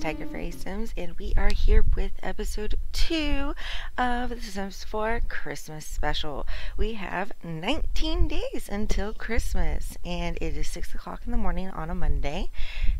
Tiger Fairy Sims, and we are here with episode 2 of The Sims 4 Christmas Special. We have 19 days until Christmas, and it is 6 o'clock in the morning on a Monday.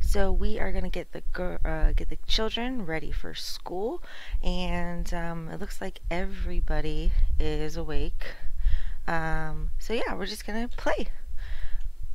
So we are going to get the uh, get the children ready for school, and um, it looks like everybody is awake. Um, so yeah, we're just going to play.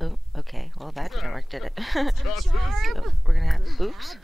Oh, okay. Well, that didn't work, did it? so we're gonna have. Oops.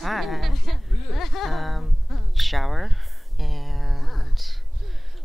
Hi. Um, shower and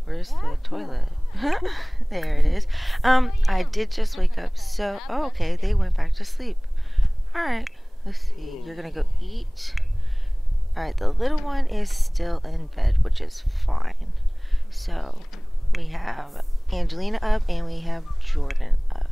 where's the toilet? there it is. Um, I did just wake up, so oh, okay. They went back to sleep. All right. Let's see. You're gonna go eat. All right. The little one is still in bed, which is fine. So we have Angelina up and we have Jordan up.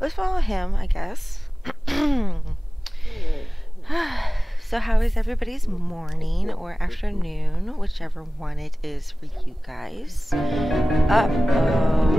Let's follow him, I guess. so how is everybody's morning or afternoon, whichever one it is for you guys? Uh-oh.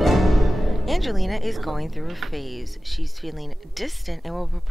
Angelina is going through a phase. She's feeling distant and will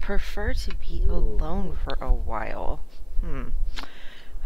prefer to be alone for a while. Hmm.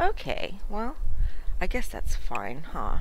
Okay, well, I guess that's fine, huh?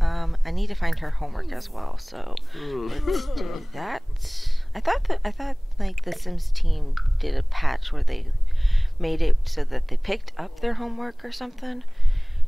Um, I need to find her homework as well, so let's do that. I thought that I thought like the Sims team did a patch where they made it so that they picked up their homework or something.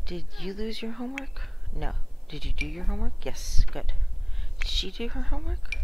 Did you lose your homework? No. Did you do your homework? Yes. Good. Did she do her homework?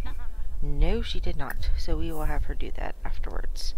No, she did not. So we will have her do that afterwards.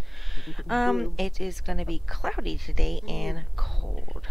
Um, it is going to be cloudy today and cold.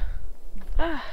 Ah,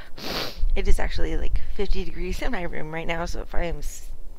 it is actually like 50 degrees in my room right now, so if I am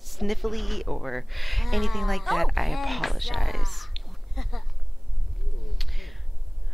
sniffly or anything like that, I apologize.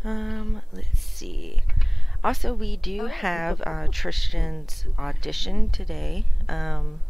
Um, let's see. Also, we do have uh, Tristan's audition today, um,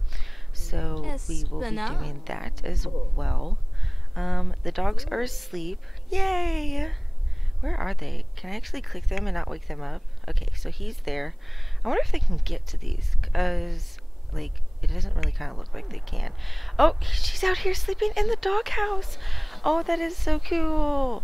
so we will be doing that as well. Um, the dogs are asleep. Yay! Where are they? Can I actually click them and not wake them up? Okay, so he's there. I wonder if they can get to these, because, like, it doesn't really kind of look like they can. Oh, she's out here sleeping in the doghouse. Oh, that is so cool.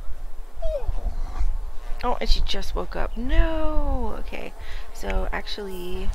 Oh, and she just woke up. No! Okay, so actually,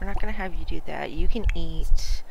we're not to have you do that. You can eat,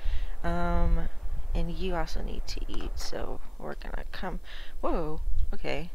um, and you also need to eat, so we're to come... Whoa, okay.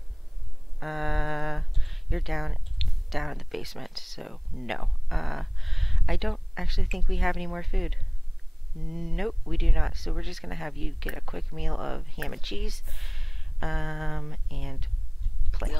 Uh, you're down down in the basement, so no. Uh, I don't actually think we have any more food. Nope, we do not. So we're just going to have you get a quick meal of ham and cheese um, and play.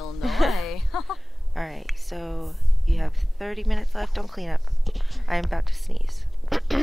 Alright, so you have 30 minutes left. Don't clean up. I am about to sneeze.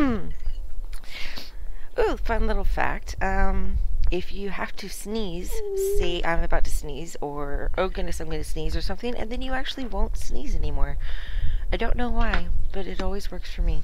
Ooh, fun little fact. Um, if you have to sneeze, say I'm about to sneeze, or oh goodness, I'm going to sneeze, or something, and then you actually won't sneeze anymore. I don't know why, but it always works for me.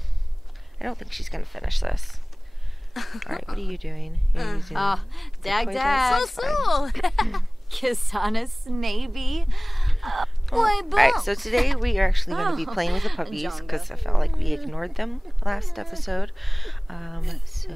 I don't think she's going to finish this. Alright, what are you doing? You're uh, using oh, dag dag. So so. Kisana maybe. Uh, Alright, so today we are actually going to be playing with the puppies because I felt like we ignored them last episode. Um, so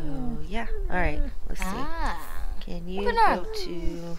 yeah. Alright, let's see. Ah. Can you go to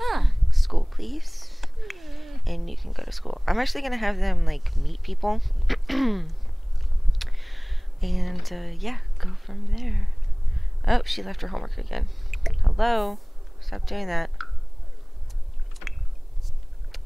ah. school, please? And you can go to school. I'm actually going to have them like meet people. and uh, yeah, go from there. Oh, she left her homework again. Hello? Stop doing that.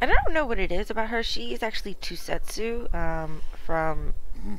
I don't know what it is about her. She is actually Tusetsu um, from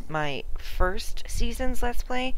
my first season's Let's Play.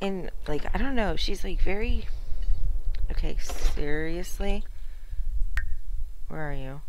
And, like, I don't know. She's, like, very... Okay, seriously? Where are you?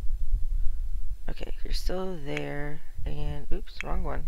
Okay, you're still there. And, oops, wrong one.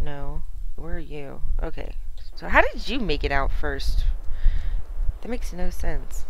No. Where are you? Okay. So how did you make it out first? That makes no sense.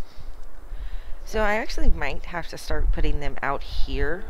So I actually might have to start putting them out here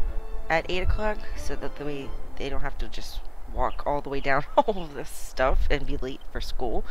at 8 o'clock so that the way they don't have to just walk all the way down all of this stuff and be late for school.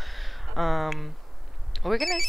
Um, we're gonna...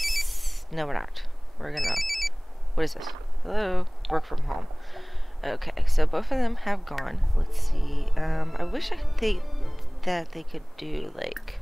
no, we're not. We're gonna... What is this? Hello? Work from home. Okay, so both of them have gone. Let's see. Um, I wish I they that they could do like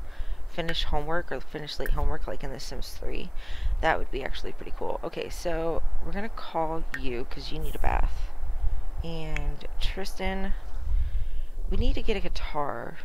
finish homework or finish late homework like in The Sims 3. That would be actually pretty cool. Okay, so we're to call you because you need a bath. and Tristan, we need to get a guitar.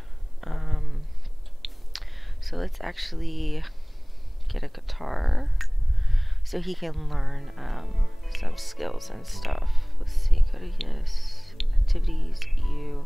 Um, so let's actually get a guitar so he can learn um, some skills and stuff. Let's see, go to yes, activities, you.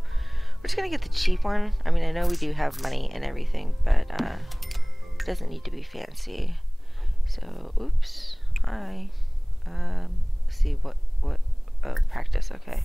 We're just gonna get the cheap one. I mean, I know we do have money and everything, but uh, it doesn't need to be fancy. So, oops, hi. Um, let's see what what. Oh, practice. Okay.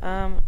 Um,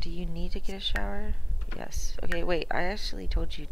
do you need to get a shower? Yes. Okay. Wait. I actually told you.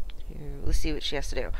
Let's see what she has to do.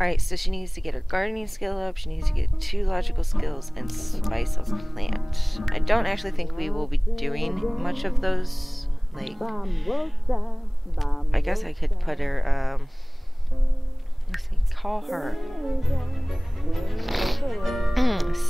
Alright, so she needs to get her gardening skill up, she needs to get two logical skills, and spice a plant. I don't actually think we will be doing much of those, like, I guess I could put her, um, let's see, call her.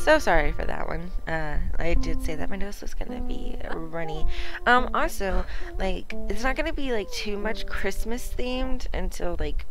so sorry for that one. Uh, I did say that my nose was gonna be runny. Um, also, like, it's not gonna be, like, too much Christmas themed until, like,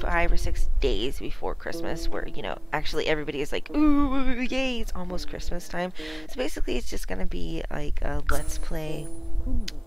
five or six days before Christmas, where you know actually everybody is like, "Ooh, yay! It's almost Christmas time." So basically, it's just gonna be like a let's play,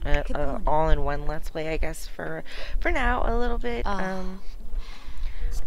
uh, uh, all-in-one let's play, I guess for for now a little bit. Um,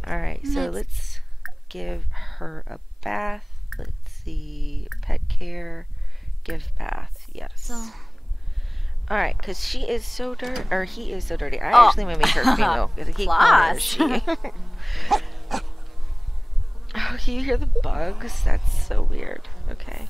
all right, so let's give her a bath. Let's see, pet care, give bath. Yes. Alright, because she is so dirty, or he is so dirty. I oh. actually make her female, because I keep calling her she. oh, can you hear the bugs? That's so weird. Okay.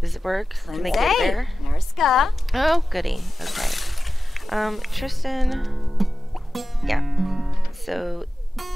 Does it work? Can they get there? Nerska. Oh, goody. Okay. Um, Tristan. Yeah. So,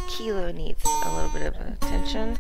Kilo needs a little bit of attention.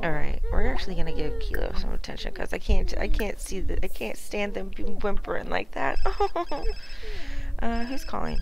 All right, we're actually gonna give Kilo some attention because I can't, I can't see that, I can't stand them whimpering like that. uh, who's calling?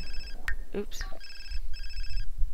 Oops.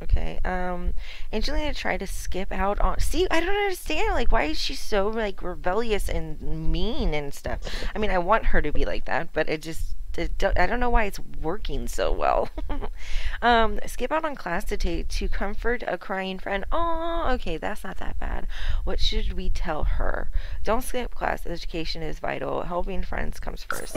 Okay. Um, Angelina tried to skip out on. See, I don't understand. Like, why is she so like rebellious and mean and stuff? I mean, I want her to be like that, but it just I don't know why it's working so well. um, skip out on class to take to comfort a crying friend. Oh, okay, that's not that bad. What should we tell her? Don't skip class. Education is vital. Helping friends comes first.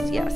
Yes,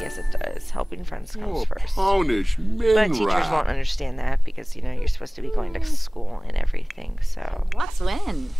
yes, it does. Helping friends comes oh, first. Punish but teachers won't understand that because you know you're supposed to be going to school and everything. So what's when?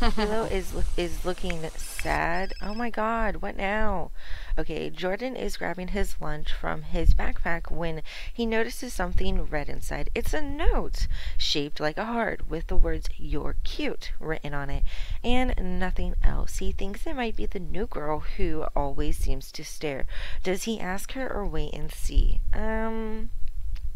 Willow is is looking sad. Oh my god, what now? Okay, Jordan is grabbing his lunch from his backpack when he notices something red inside. It's a note shaped like a heart with the words "You're cute" written on it and nothing else. He thinks it might be the new girl who always seems to stare. Does he ask her or wait and see? Um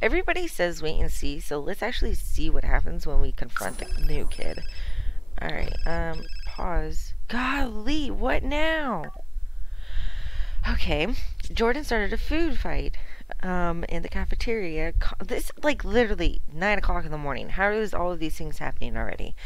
Everybody says wait and see, so let's actually see what happens when we confront the new kid. Alright, um, pause. Golly, what now? Okay, Jordan started a food fight um, in the cafeteria. This, like, literally 9 o'clock in the morning. How is all of these things happening already?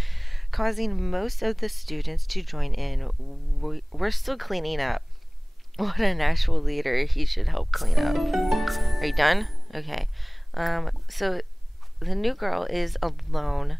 Causing most of the students to join in. We're still cleaning up. What an actual leader. He should help clean up. Are you done? Okay. Um, so the new girl is alone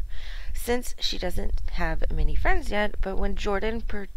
since she doesn't have many friends yet, but when Jordan per-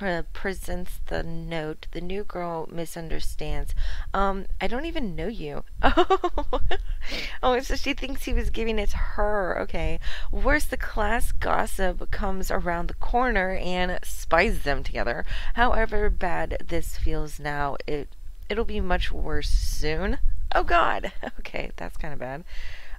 pre- presents the note, the new girl misunderstands. Um, I don't even know you. Oh, oh, so she thinks he was giving it to her. Okay. Worse, the class gossip comes around the corner and spies them together. However bad this feels now, it it'll be much worse soon. Oh God. Okay, that's kind of bad.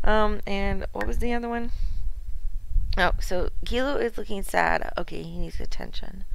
Um, and what was the other one? Oh, so Kilo is looking sad. Okay, he needs attention.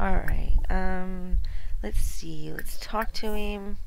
Alright, um, let's see. Let's talk to him.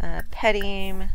Uh, pet him.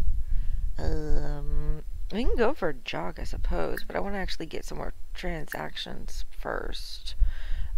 Um, we can go for a jog, I suppose, but I want to actually get some more transactions first.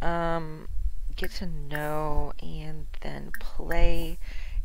Um, get to know and then play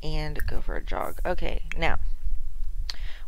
and go for a jog. Okay, now,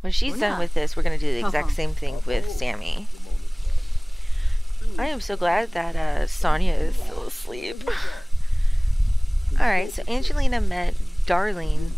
when she's done with this, we're going to do the exact same thing with Sammy. I am so glad that uh, Sonia is still asleep. Alright, so Angelina met Darlene.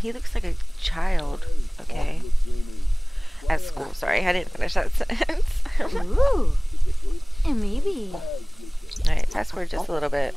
He looks like a child. Okay. At school, sorry, I didn't finish that sentence. Ooh. Maybe. Alright, fast forward just a little bit.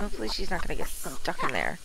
Hopefully she's not gonna get stuck in there.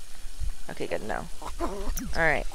Okay, good, no. Alright,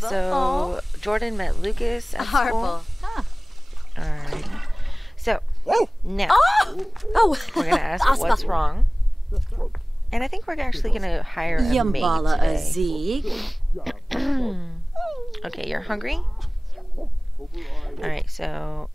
so Jordan met Lucas at school. Alright. So, now, Oh! Oh! we're gonna ask Aspa. what's wrong. And I think we're actually gonna hire a maid Yambala a today. Okay, you're hungry? Alright, so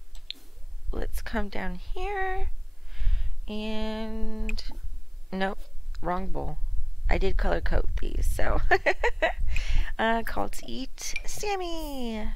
let's come down here. And nope, wrong bowl. I did color code these, so uh call to eat Sammy.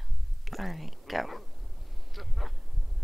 Alright, go.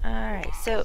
Alright, so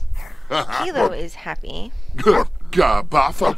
Kilo is happy. Gabafa.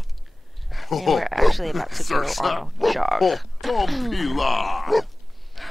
And we're actually about to go on a jog. Tompila.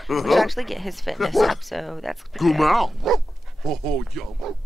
We should actually get his fitness up, so that's pretty good. Oh.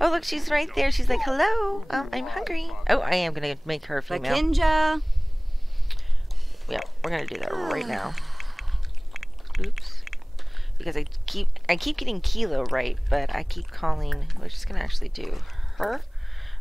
Oh, look, she's right there. She's like, hello, um, I'm hungry. Oh, I am going to make her female. Bakinja. Yeah, we're going to do that right now. Oops. Because I keep, I keep getting Kilo right, but I keep calling, we're just going to actually do her.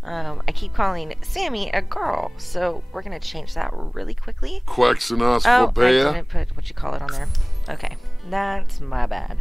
Um, I keep calling Sammy a girl, so we're going to change that really quickly. Quaxinos Oh, I didn't put what you call it on there. Okay, that's my bad.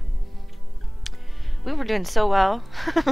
We were doing so well,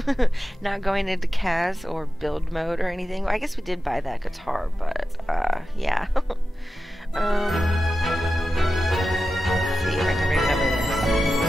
not going into CAS or build mode or anything. I guess we did buy that guitar, but uh, yeah. um, let's see if I can remember.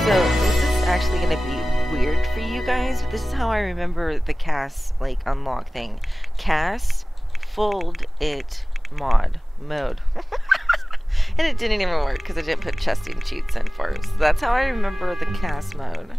So this is actually going to be weird for you guys, but this is how I remember the CAS like unlock thing. CAS fold it mod mode. and it didn't even work because I didn't put testing cheats in first. So That's how I remember the cast mode.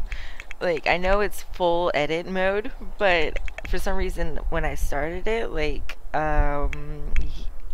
Like, I know it's full edit mode, but for some reason, when I started it, like, um,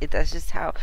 it, that's just how.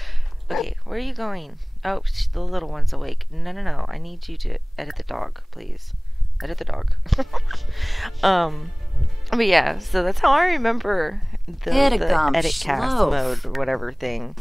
Okay, where are you going? Oh, the little one's awake. No, no, no. I need you to edit the dog, please. Edit the dog. um, but yeah, so that's how I remember the, the edit cast mode or whatever thing.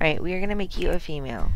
Alright, we are gonna make you a female.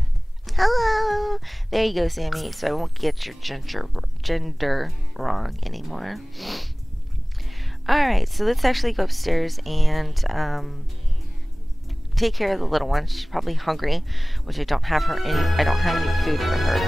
Hello! There you go, Sammy. So I won't get your gender, gender wrong anymore. Alright, so let's actually go upstairs and um, take care of the little one. She's probably hungry, which I don't have her any. I don't have any food for her.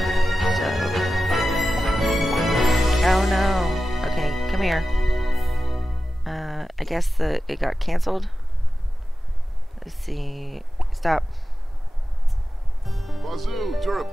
So. Oh no. Okay, come here. Uh, I guess the it got canceled. Let's see. Stop. Bazoo, Turp.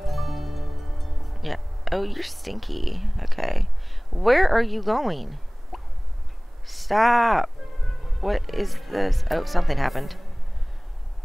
Oh, you're stinky. Okay. Where are you going? Stop. What is this? Oh, something happened.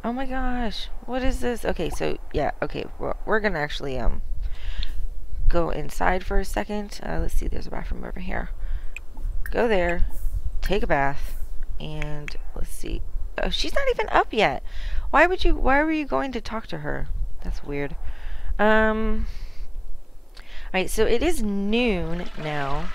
Oh my gosh. What is this? Okay, so, yeah, okay. We're gonna actually, um, go inside for a second. Uh, let's see, there's a bathroom over here. Go there. Take a bath. And, let's see. Oh, she's not even up yet. Why would you, why were you going to talk to her? That's weird. Um... Alright, so it is noon now.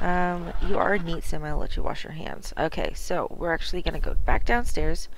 Um, you are neat, Sim. I'm gonna let you wash your hands. Okay, so we're actually gonna go back downstairs.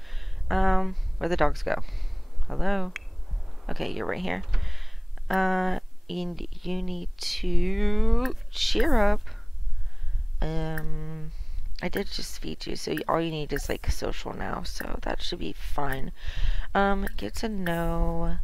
Um, where the dogs go. Hello? Okay, you're right here. Uh, and you need to cheer up. Um, I did just feed you, so all you need is like social now, so that should be fine. Um, get to know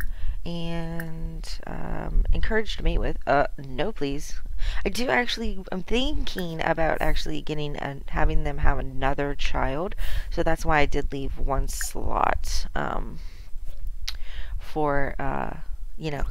and um, encouraged mate with. Uh, no, please. I do actually. I'm thinking about actually getting and having them have another child, so that's why I did leave one slot um, for uh, you know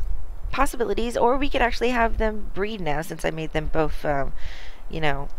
possibilities. Or we could actually have them breed now, since I made them both, um, you know,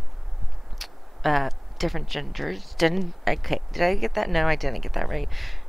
uh, different genders. Gen. Okay, did I get that? No, I didn't get that right.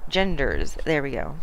Genders. There we go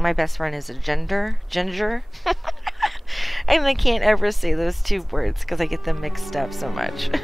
my best friend is a gender ginger. And i can't ever say those two words because i get them mixed up so much.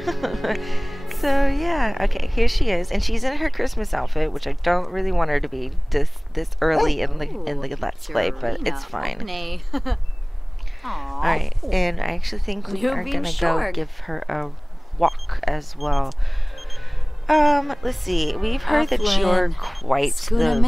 So yeah okay here she is. And she's in her christmas outfit which i don't really want her to be this this early in the in the let's play but it's fine. All right and i actually think we are gonna go give her a walk as well um let's see we've heard that you're quite the.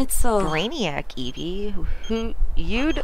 Brainiac Evie, who, you'd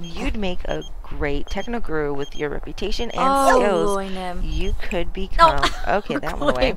you'd make a great techno guru with your reputation and Oh, skills. Loinem. You could become okay. That went away.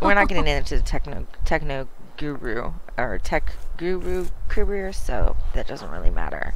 We're not getting into the techno techno guru or tech guru career, so that doesn't really matter.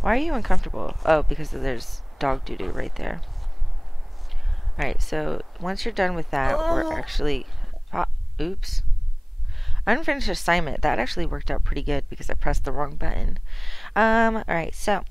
Why are you uncomfortable? Oh, because there's dog doo-doo right there. Alright, so once you're done with that, we're actually... Oh, oops. Unfinished assignment. That actually worked out pretty good because I pressed the wrong button. Um, alright, so...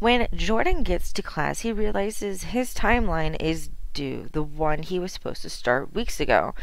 When Jordan gets to class, he realizes his timeline is due, the one he was supposed to start weeks ago.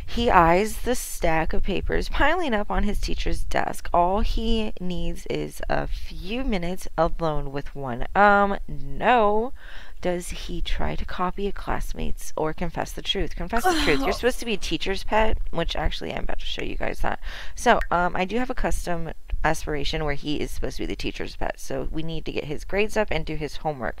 He eyes the stack of papers piling up on his teacher's desk. All he needs is a few minutes alone with one. Um, no. Does he try to copy a classmate's or confess the truth? Confess the truth. You're supposed to be a teacher's pet, which actually I'm about to show you guys that. So, um, I do have a custom aspiration where he is supposed to be the teacher's pet. So we need to get his grades up and do his homework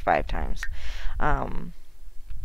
five times. Um,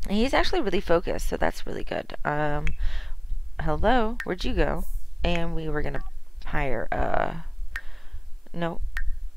he's actually really focused, so that's really good. Um, hello, where'd you go? And we were gonna hire a no,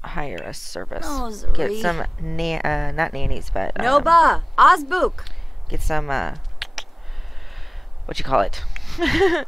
hire a service. Oh, get some na- uh, not nannies, but um, Noba, Azbuk. get some uh, what you call it?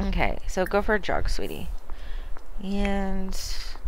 okay, so go for a jog, sweetie. And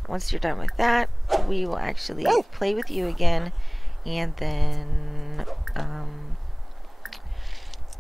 once you're done with that, we will actually play with you again. And then, um,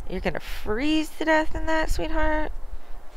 you're gonna freeze to death in that, sweetheart.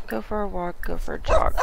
Go for a walk, go for a jog.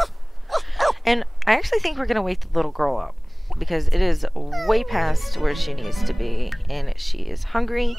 And I actually think we're gonna wake the little girl up because it is way past where she needs to be and she is hungry.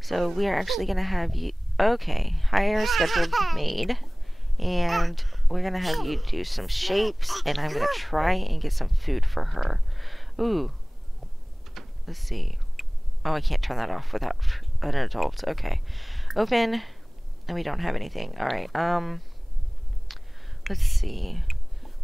So we are actually gonna have you, okay, hire scheduled maid and we're gonna have you do some shapes and I'm gonna try and get some food for her. Ooh. Let's see. Oh, I can't turn that off without an adult. Okay. Open. And we don't have anything. Alright, um... Let's see.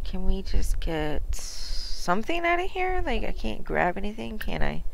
Can we just get something out of here? Like, I can't grab anything, can I?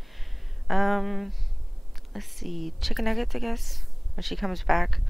Um... Let's see. Chicken nuggets, I guess? When she comes back.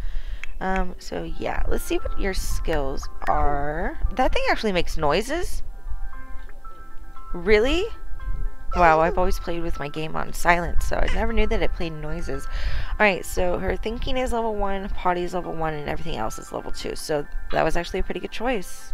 Um, so yeah, let's see what your skills are. That thing actually makes noises? Really? Wow, I've always played with my game on silent, so I never knew that it played noises. Alright, so her thinking is level 1, potty is level 1, and everything else is level 2. So that was actually a pretty good choice.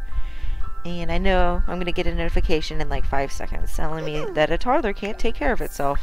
And I know I'm going to get a notification in like 5 seconds telling me mm-hmm. that a toddler can't take care of itself.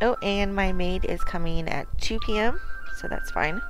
Oh, and my maid is coming at 2 p.m., so that's fine.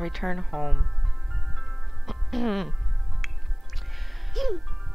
Return home.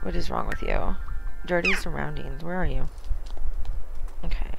what is wrong with you? Dirty surroundings. Where are you? Okay.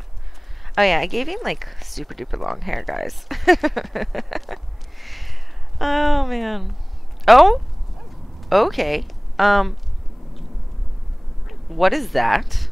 Oh yeah, I gave him like super duper long hair, guys. oh man. Oh? Okay. Um. What is that?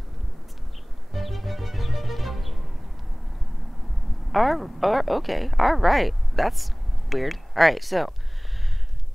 Ar- ar- okay, alright. That's weird. Alright, so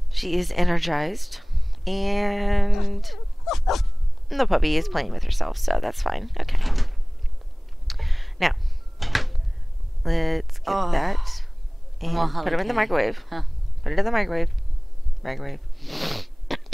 she is energized and the puppy is playing with herself, so that's fine. Okay. Now, let's get Oh. that and Well, put them in the microwave. Huh. Put it in the microwave. Microwave.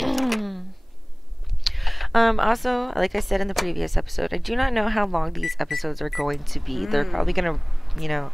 um, also, like I said in the previous episode, I do not know how long these episodes are going to be. They're Mm. probably going to, you know,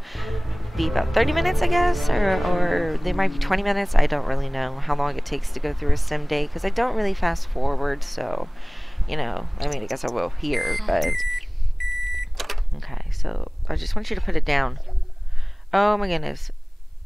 be about 30 minutes, I guess, or, or they might be 20 minutes. I don't really know how long it takes to go through a sim day because I don't really fast forward, so, you know, I mean, I guess I will here, but. Okay, so I just want you to put it down. Oh my goodness.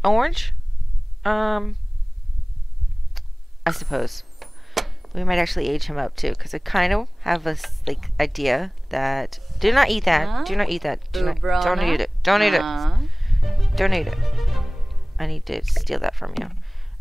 Orange? Um, I suppose. We might actually age him up too, because I kind of have a like idea that do not eat that. Do not eat that. Do not, don't eat it. Don't eat it. Uh, Don't eat it. I need to steal that from you.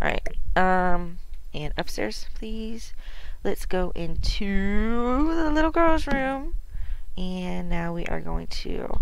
All right. Um, and upstairs, please. Let's go into the little girl's room, and now we are going to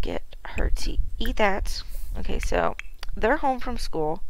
get her to eat that. Okay, so they're home from school,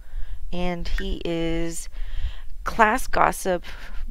and he is class gossip.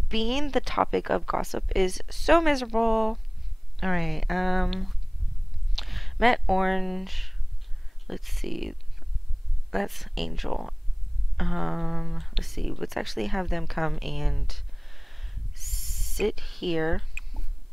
Being the topic of gossip is so miserable. All right. Um, met Orange. Let's see. That's Angel. Um, let's see. Let's actually have them come and sit here.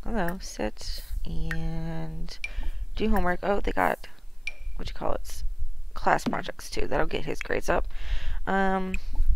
Hello, sit and do homework. Oh, they got what you call it? Class projects too. That'll get his grades up. Um,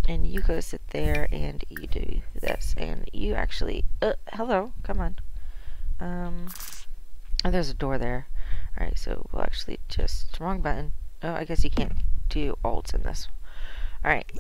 and you go sit there and you do this and you actually uh, hello come on. Um oh there's a door there. All right so we'll actually just wrong button. Oh I guess you can't do alts in this. All right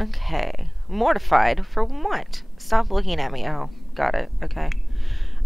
okay. Mortified for what? Stop looking at me. Oh got it. Okay.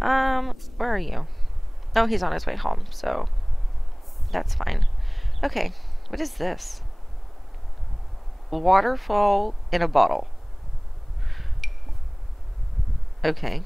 Um where are you? Oh he's on his way home so that's fine. Okay what is this waterfall in a bottle. Okay.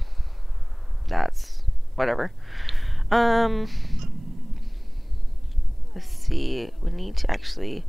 That's whatever. Um let's see. We need to actually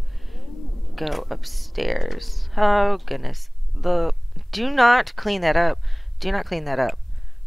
go upstairs. Oh goodness. The do not clean that up. Do not clean that up.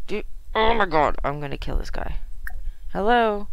Do Oh my god, I'm going to kill this guy. Hello.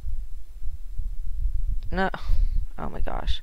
No. Oh my gosh.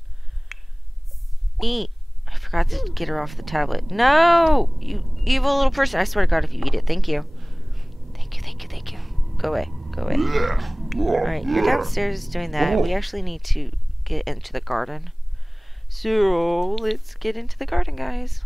Eat. I forgot to get her off the tablet. No! You evil little person. I swear to God, if you eat it. Thank you. Thank you, thank you, thank you. Go away. Go away. Alright, you're downstairs doing that. We actually need to get into the garden. So, let's get into the garden, guys.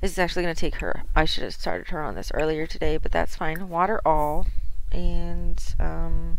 This is actually going to take her. I should have started her on this earlier today, but that's fine. Water all. And, um,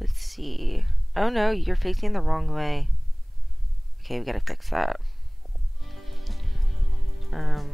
let's see. Oh no, you're facing the wrong way. Okay, we gotta fix that. Um,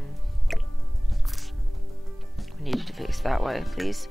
we need to face that way, please.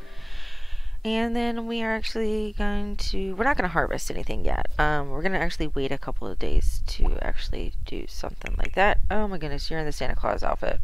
And then we are actually going to, we're not going to harvest anything yet. Um, we're going to actually wait a couple of days to actually do something like that. Oh my goodness, you're in the Santa Claus outfit.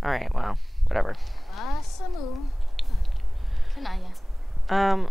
Alright, well, whatever. Um,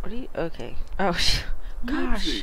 what do you, okay. Oh, gosh.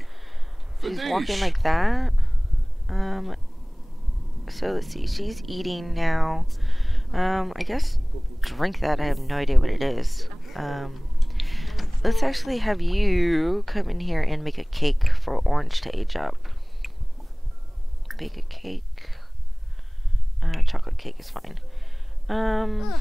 He's walking like that. Um, so let's see. She's eating now. Um, I guess drink that. I have no idea what it is. Um, let's actually have you come in here and make a cake for Orange to age up. Bake a cake. Uh, chocolate cake is fine. Um,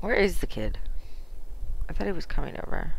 where is the kid? I thought he was coming over.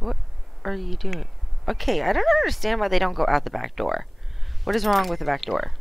What are you doing? Okay, I don't understand why they don't go out the back door. What is wrong with the back door?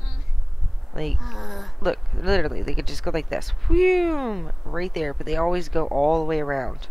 Hmm. Like, uh. look, literally, they could just go like this. Whew, right there, but they always go all the way around.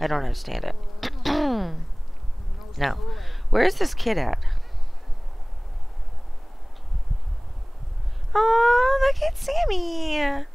I don't understand it. now, where is this kid at? Oh, look at Sammy!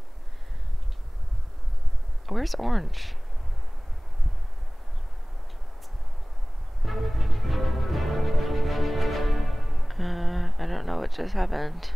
Where's Orange? Just happened.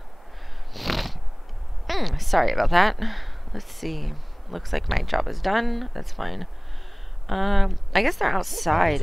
Mm, sorry about that. Let's see. Looks like my job is done. That's fine. Um, I guess they're outside.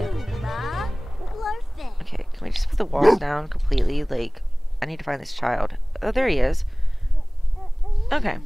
Okay, can we just put the walls down completely? Like, I need to find this child. Oh, there he is. Okay.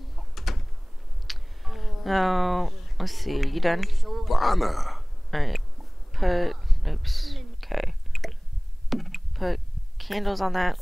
Now, let's see. Are you done? Bana. Alright. Put Oops. Okay. Put candles on that.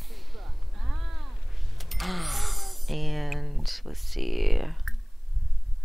And let's see.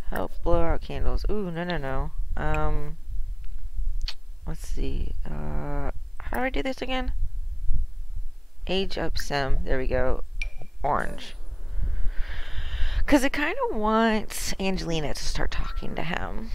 Help blow out candles. Ooh, no, no, no. Um, let's see. Uh, how do I do this again? Age up sim. There we go. Orange. Because it kind of wants Angelina to start talking to him.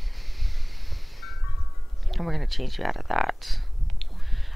And we're going to change you out of that.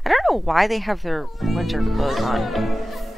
I don't know why they have their winter clothes on.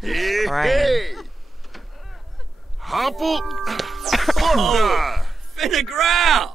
Hey, Ryan. hey. Hopple. Oh, finna ground.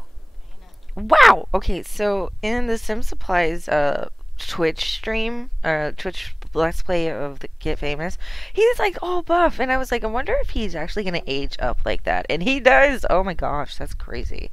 Wow! Okay, so in the SimSupply's uh, Twitch stream, uh, Twitch Let's Play of the Get Famous, he's like all buff, and I was like, I wonder if he's actually gonna age up like that, and he does. Oh my gosh, that's crazy.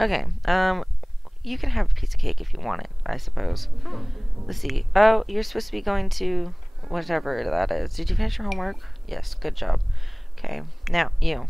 Okay, um, you can have a piece of cake if you want it, I suppose. Let's see. Oh, you're supposed to be going to whatever that is. Did you finish your homework? Yes, good job. Okay, now you.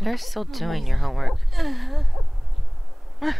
You're still doing your homework.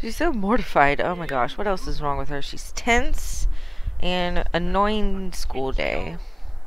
She's so mortified. Oh my gosh, what else is wrong with her? She's tense and annoying school day.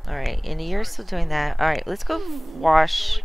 Alright, and you're still doing that. Alright, let's go wash.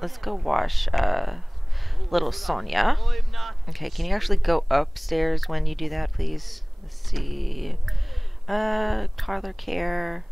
Let's go wash, uh, little Sonia. Okay, can you actually go upstairs when you do that, please? Let's see. Uh, toddler care.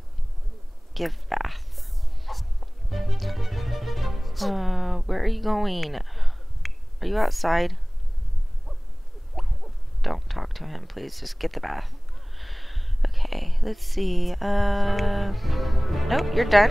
Give bath. Uh, where are you going? Are you outside? Don't talk to him, please. Just get the bath. Okay, let's see. Uh, nope, you're done.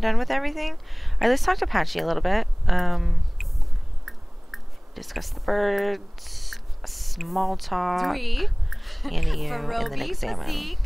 Done with everything? Alright, let's talk to Patchy a little bit. Um, discuss the birds, small talk, Three. And you, and then Farobi examine.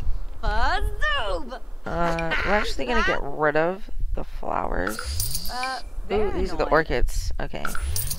Fazoob. Uh, we're actually gonna get rid of the flowers. Uh, Ooh, these are the orchids. Okay,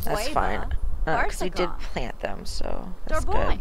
that's fine. Because we did plant them, so that's good.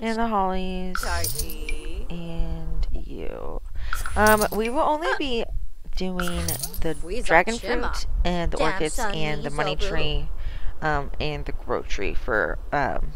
And the hollies. And you. Um, we will only be doing the dragon fruit and the orchids and the money tree, um, and the grow tree for um,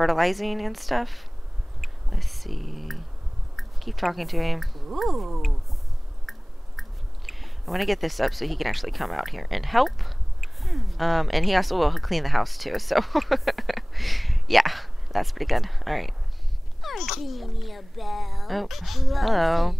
fertilizing and stuff. Let's see. Keep talking to him. Ooh. I want to get this up so he can actually come out here and help. Hmm. Um, and he also will clean the house too. So, yeah, that's pretty good. All right. Oh, hello.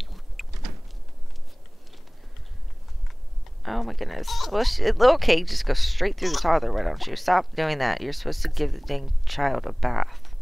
Oh my goodness. Well, sh little cake just go straight through the toddler. Why don't you stop doing that? You're supposed to give the dang child a bath.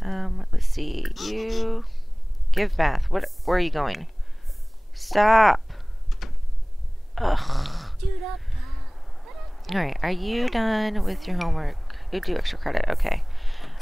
Um, let's see. You give bath. What? Where are you going? Stop. Ugh. All right. Are you done with your homework? You do extra credit. Okay.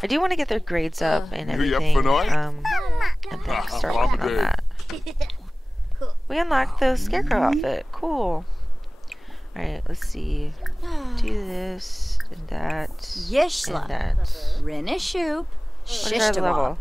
I do want to get their grades up and You up everything. Um, and then start working on that. We unlocked the scarecrow outfit. Cool. Alright, let's see. Do this and that. And Yeshla. that. Rinishoop. What is our level?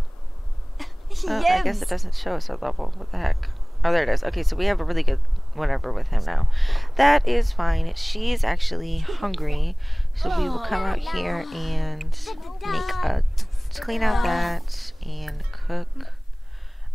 Oh, I guess it doesn't show us our level. What the heck? Oh, there it is. Okay, so we have a really good whatever with him now. That is fine. She's actually hungry, so we will come out here and make a clean out that and cook.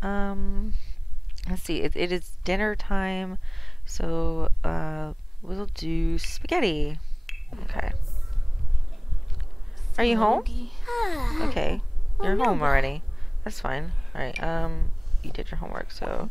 Um, let's see. It, it is dinner time, so uh, we'll do spaghetti. Okay. Are you home? Okay. You're home already. That's fine. Alright, um, you did your homework, so.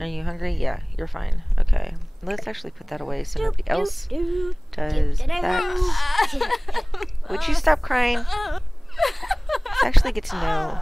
Are you hungry? Yeah, you're fine. Okay. Let's actually put that away so nobody else does that. Would you stop crying? Let's actually get to know.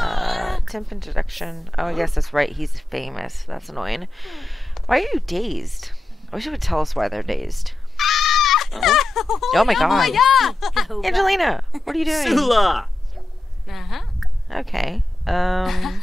Uh, temp introduction. Oh, I guess that's right. He's famous. That's annoying. Why are you dazed? I wish you would tell us why they're dazed. Oh my god. Angelina, what are you doing? Sula! Uh-huh. Okay. Um.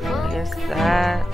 I guess that.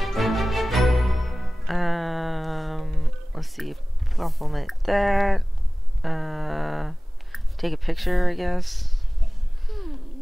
Um. Let's see. Compliment that. Uh. Take a picture, I guess.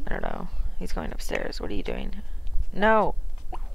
I don't know. He's going upstairs. What are you doing? No.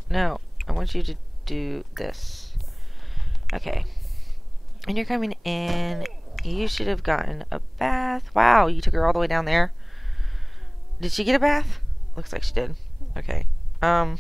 No. I want you to do this. Okay. And you're coming in. You should have gotten a bath. Wow, you took her all the way down there. Did she get a bath? Looks like she did. Okay. Um.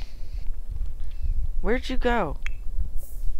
Where'd you go?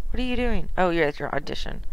What are you doing? Oh, you're at your audition.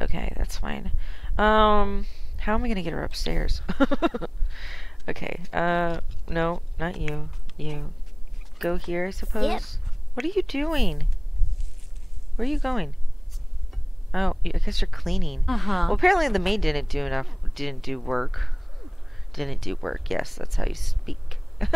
Okay, that's fine. Um, how am I gonna get her upstairs? okay. Uh, no, not you. You. Go here, I suppose. What are you doing? Where are you going? Oh, I guess you're cleaning. Uh-huh. Well, apparently the maid didn't do enough. Didn't do work. Didn't do work. Yes, that's how you speak.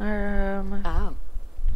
um. Oh.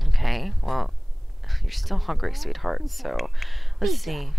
Okay. Well, you're still hungry, sweetheart. So, let's see.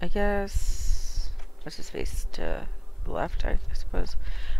I guess. What's his face to left? I, suppose.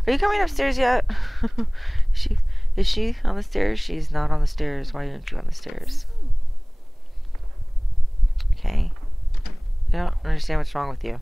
Are you coming upstairs yet? she is she on the stairs? She's not on the stairs. Why aren't you on the stairs? Okay. I don't understand what's wrong with you.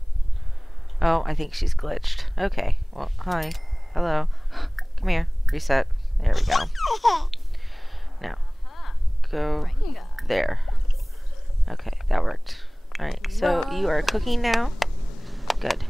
Oh, I think she's glitched. Okay. Well, hi. Hello. Come here. Reset. There we go. Now, go there. Okay, that worked. Alright, so you are cooking now? Good.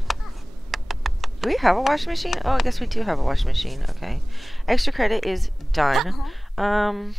Do we have a washing machine? Oh, I guess we do have a washing machine. Okay. Extra credit is done. Um,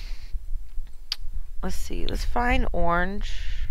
let's see. Let's find orange.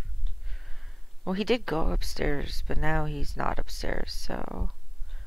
Well, he did go upstairs, but now he's not upstairs, so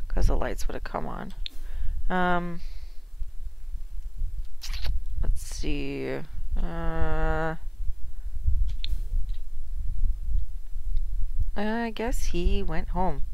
because the lights would have come on. Um, let's see. Uh, I guess he went home.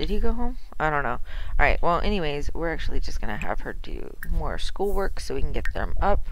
Did he go home? I don't know. Alright, well, anyways, we're actually just going to have her do more schoolwork so we can get them up.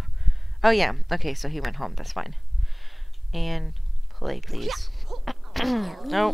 Oh, yeah. Okay, so he went home. That's fine. And play, please. no.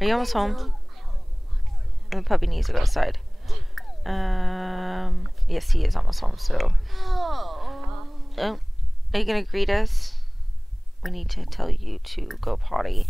Are you almost home? The puppy needs to go outside. Um, yes, he is almost home, so. Oh, are you going to greet us? We need to tell you to go potty.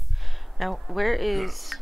Now, where is...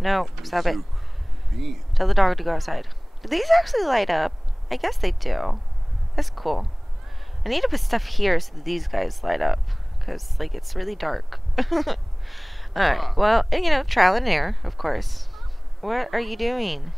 No, stop it. Tell the dog to go outside. Do these actually light up? I guess they do. That's cool. I need to put stuff here so that these guys light up. Because, like, it's really dark. Alright, well, you know, trial and error, of course. What are you doing?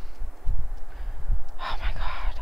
Oh my god.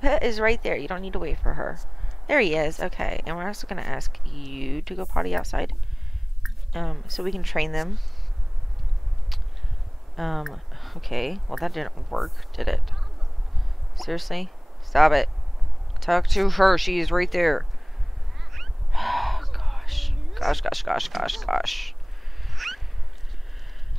Pet is right there. You don't need to wait for her. There he is. Okay, and we're also going to ask you to go potty outside. Um, so we can train them. Um, okay. Well, that didn't work, did it? Seriously? Stop it. Talk to her. She is right there. gosh. Gosh, gosh, gosh, gosh, gosh.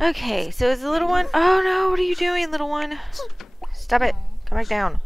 Okay, so is the little one... Oh, no. What are you doing, little one? Stop it. Come back down.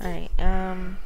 Alright, um...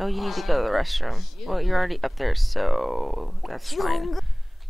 Oh, you need to go to the restroom. Well, you're already up there, so that's fine.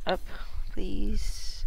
Up, please.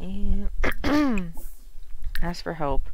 And ask for help.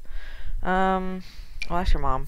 Um, I'll ask your mom.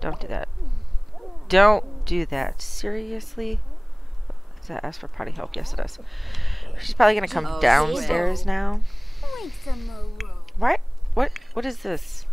Don't do that. Don't do that. Seriously? Does that ask for potty help? Yes, it does. She's probably gonna come Oh, downstairs now. What? What? What is this?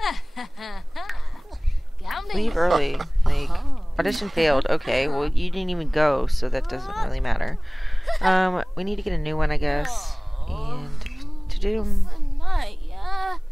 Leave early. Like, audition failed. Okay, well, you didn't even go, so that doesn't really matter. Um, we need to get a new one, I guess. And to do.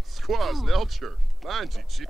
Squaws, Nelcher. Lanji,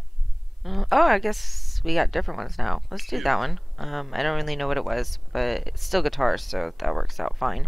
Uh, oh, I guess we got different ones now. Let's do that one. Um, I don't really know what it was, but it's still guitars, so that works out fine.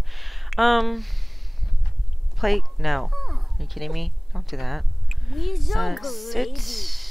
Um, play. No. Are you kidding me? Don't do that. Uh, sit.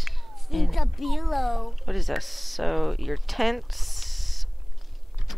What is this? So your tense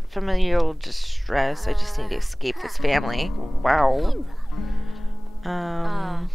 familial distress. I just need to escape this family. Wow. Um,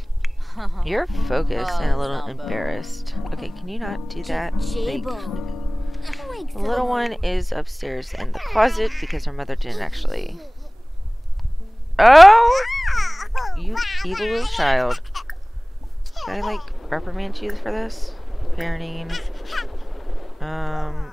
you're focused and a little embarrassed. Okay, can you not do that? Like, the little one is upstairs in the closet because her mother didn't actually. Oh, you evil little child! Can I like reprimand you for this? Parenting. Um.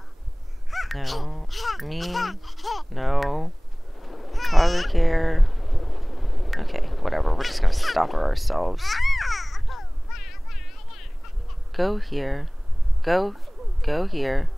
No. Me. No. Father care. Okay, whatever. We're just gonna stop her ourselves. Go here. Go. Go here.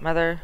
Mother.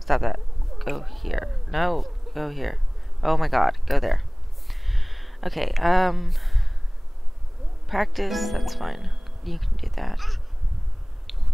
Stop that. Go here. No. Go here. Oh my god. Go there. Okay, um. Practice. That's fine. You can do that.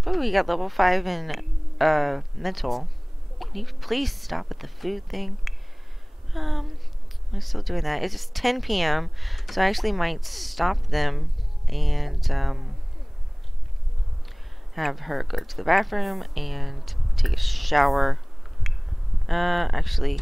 Oh, we got level 5 in uh, mental. Can you please stop with the food thing? Um, I'm still doing that. It's just 10 p.m. So I actually might stop them and um, have her go to the bathroom and take a shower. Uh, actually,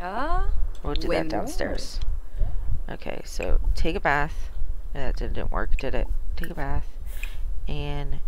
Uh, we'll do that downstairs. Okay, so take a bath. That didn't work, did it? Take a bath. And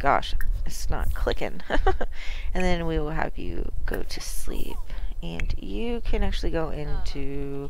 gosh, it's not clicking. and then we will have you go to sleep. And you can actually go into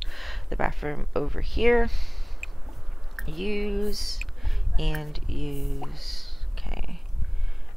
the bathroom over here. Use and use. Okay.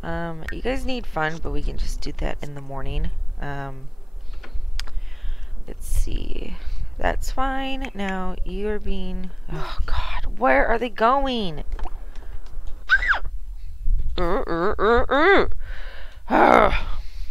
Um, you guys need fun, but we can just do that in the morning. Um, let's see. That's fine. Now you're being. Oh God, where are they going? Uh, uh, uh, uh. Ah.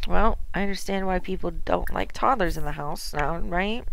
Well, I understand why people don't like toddlers in the house now, right?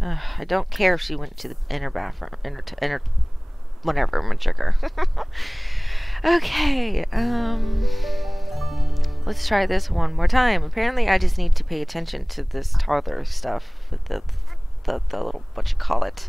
Uh, I don't care if she went to the inner bathroom, inner, inner, whatever, I'm gonna check her. Okay, um, let's try this one more time. Apparently, I just need to pay attention to this toddler stuff with the the, the little what you call it,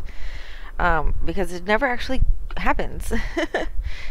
um, because it never actually happens. and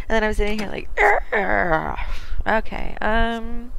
then I'm sitting here like, okay, um,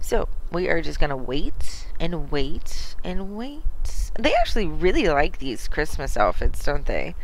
so we are just gonna wait and wait and wait. They actually really like these Christmas outfits, don't they?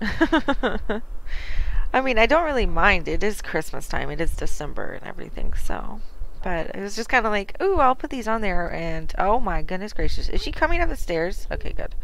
I mean, I don't really mind. It is Christmas time. It is December and everything, so. But it was just kind of like, ooh, I'll put these on there, and oh my goodness gracious, is she coming up the stairs? Okay, good.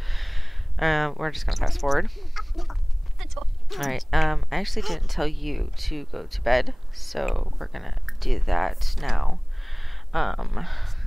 Um, we're just gonna fast forward. All right. Um, I actually didn't tell you to go to bed, so we're gonna do that now. Um,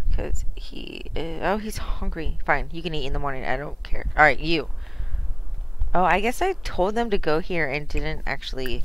because he, is, oh, he's hungry. Fine, you can eat in the morning. I don't care. All right, you. Oh, I guess I told them to go here and didn't actually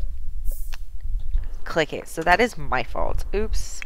click it. So that is my fault. Oops.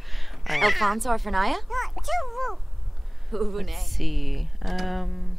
Alright, Alfonso or Fernaya? let's see. Um.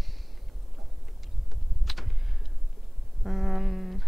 Um.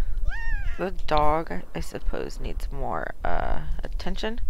The dog, I- suppose, needs more uh, attention.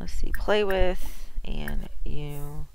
Let's see. Play with, and you.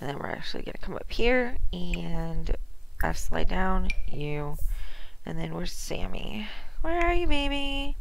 And then we're actually going to come up here and I slide down, you. And then where's Sammy? Where are you, baby?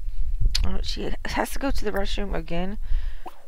Oh, she has to go to the restroom again.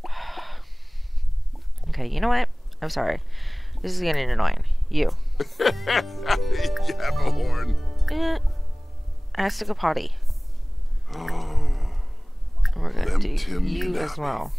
okay, you know what? I'm sorry. This is getting annoying. You. Yappahorn. Eh. Has to go potty. Oh, we're gonna do you as well.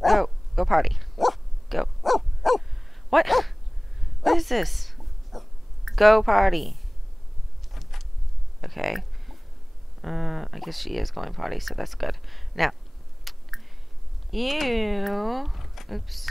Go. Go potty. Go. What? What is this? Go potty. Okay. Uh, I guess she is going potty, so that's good. Now, you. Oops.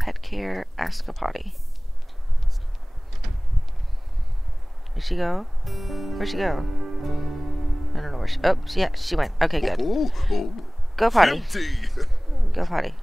Pet care, ask a potty. Did she go? Where'd she go? I don't know where she. Oh, yeah, she went. Okay, good. Go potty. Go potty.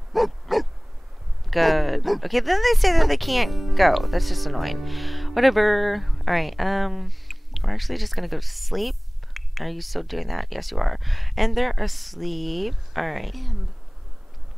Good. Okay, then they say that they can't go. That's just annoying. Whatever. Alright, um, we're actually just gonna go to sleep. Are you still doing that? Yes, you are. And they're asleep. Alright.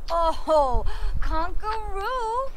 Oh, Conqueroo.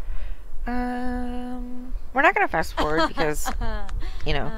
Um, we're not gonna fast forward because, you know,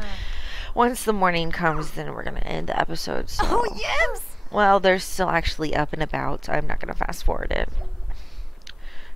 once the morning comes, then we're gonna end the episode. So. Oh, yes. Well, they're still actually up and about. I'm not gonna fast forward it.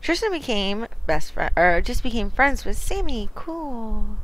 Tristan became best friend, or just became friends with Sammy. Cool.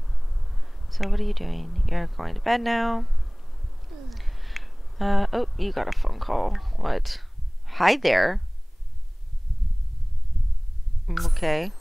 So what are you doing? You're going to bed now. Uh oh, you got a phone call. What? Hi there. Mm, Okay.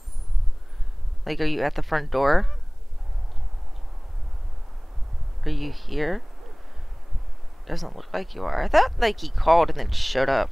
Like, are you at the front door? Are you here? Doesn't look like you are. I thought like he called and then showed up.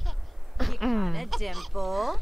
You got a dimple.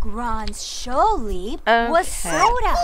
Grand show leap Okay. was soda.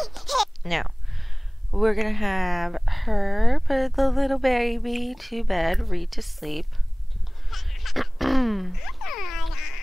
Now, we're gonna have her put the little baby to bed, read to sleep.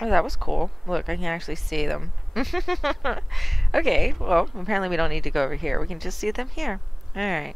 oh, that was cool. Look, I can actually see them. okay, well, apparently we don't need to go over here. We can just see them here. Alright.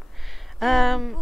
Um.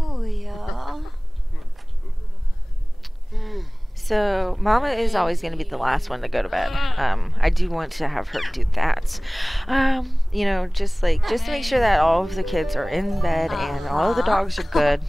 So, Mama is always going to be the last one to go to bed. Um, I do want to have her do that. Um, you know, just like, just to make sure that all of the kids are in bed and all of the dogs are good.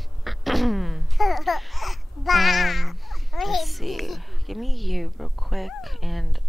um, let's see. Give me you real quick and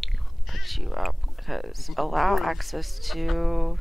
put you up because allow access to.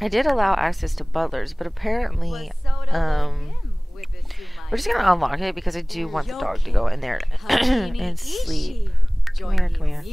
I did allow access to butlers, but apparently um, him with the two we're just gonna unlock it because I do want the dog to go in there and sleep. Come here, come here.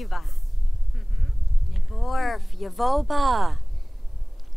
Niborf, Yavoba,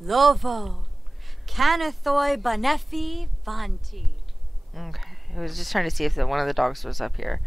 Lovo, Canathoi, Banefi, Vanti. Okay. I was just trying to see if the, one of the dogs was up here.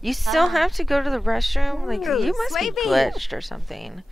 You still Ah. have to go to the restroom? Like you must be glitched or something.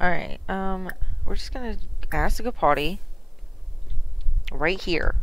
Alright, um we're just gonna ask to go potty. Right here.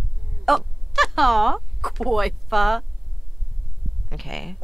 Oh, Aw, Koifa. Okay.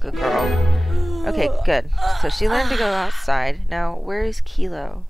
Good girl. Okay, good. So she learned to go outside. Now, where is Kilo?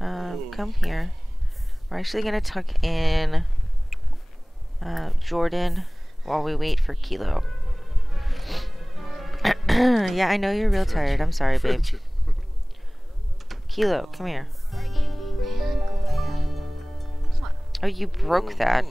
Um, come here. We're actually gonna tuck in uh, Jordan while we wait for Kilo. yeah, I know you're real tired. I'm sorry, babe. Kilo, come here. Oh, you broke that.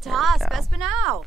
Tas, go. now.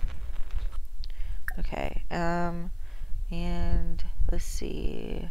Okay. Um, and let's see.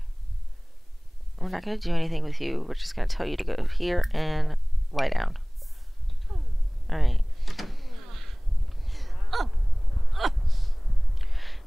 We're not gonna do anything with you. We're just gonna tell you to go here and lie down. All right.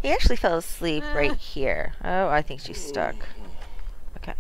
He actually fell asleep right here. Oh, I think she's stuck. Okay.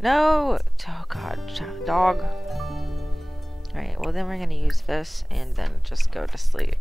No! Oh god, dog. Alright, well then we're gonna use this and then just go to sleep.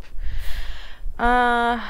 Uh,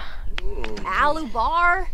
Alu bar.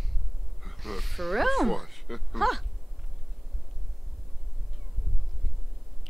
Vroom. Flush.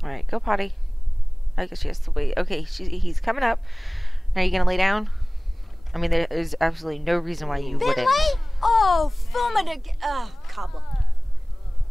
alright, go potty. I guess she has to wait. Okay, she, he's coming up. Now you gonna lay down? I mean, there is absolutely no reason why you wouldn't. Finlay? Oh, Fumada. Uh, cobbler.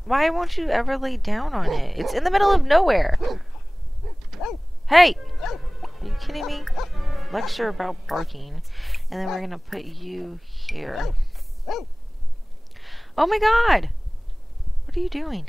Why won't you ever lay down on it? It's in the middle of nowhere. Hey! Are you kidding me? Lecture about barking. And then we're gonna put you here. Oh my god! What are you doing?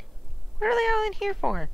What are they all in here for?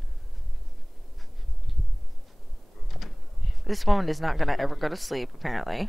This woman is not gonna ever go to sleep, apparently.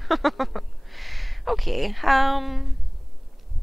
okay, um...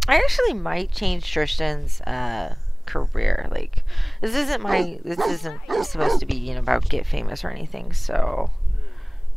I actually might change Tristan's uh, career. Like, this isn't my. This isn't supposed to be you know about get famous or anything. So,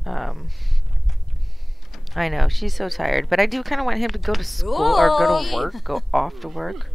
um, I know she's so tired, but I do kind of want him to go to school or go to work, go off to work.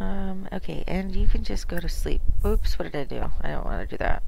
Um. Okay, and you can just go to sleep. Oops, what did I do? I don't want to do that.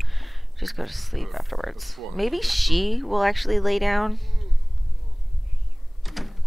Just go to sleep afterwards. Maybe she will actually lay down.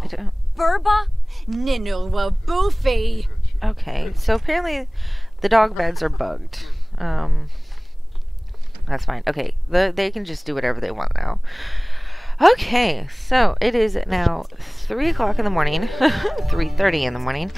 I don't. Burba? Ninulwa boofy. Okay, so apparently the dog beds are bugged. Um, that's fine. Okay, the, they can just do whatever they want now. Okay, so it is now 3 o'clock in the morning, 3.30 in the morning,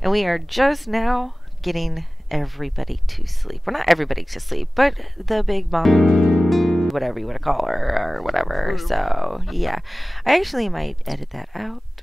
and we are just now getting everybody to sleep. Well, not everybody to sleep, but the big mom, whatever you want to call her, or whatever. So, yeah. I actually might edit that out.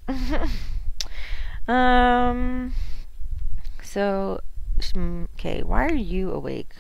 um... So, okay, why are you awake?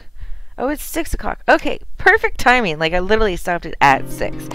Oh, it's six o'clock. Okay, perfect timing. Like I literally stopped it at six.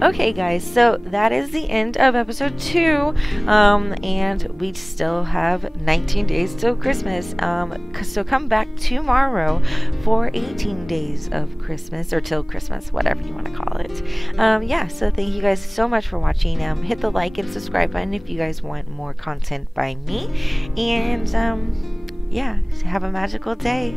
Okay, guys, so that is the end of episode two. Um, and we still have 19 days till Christmas. Um, so come back tomorrow for 18 days of Christmas or till Christmas, whatever you want to call it. Um, yeah. So thank you guys so much for watching. Um, hit the like and subscribe button if you guys want more content by me. And um, yeah, have a magical day.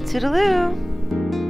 Toodaloo.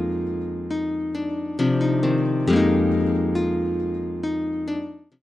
Thank you.